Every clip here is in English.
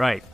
Right.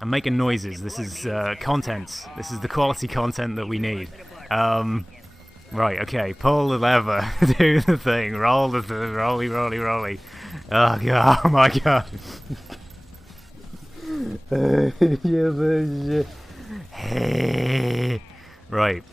I'm making noises. This is uh, content. This is the quality content that we need. Um, right, okay. Pull the lever. Do the thing. Roll the thing. Rolly, rolly, rolly. Oh, God. Oh, my God. right.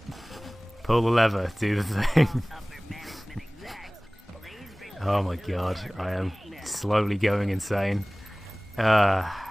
Pull the lever. Do the thing. oh, my God. I am slowly going insane. Ah. Uh,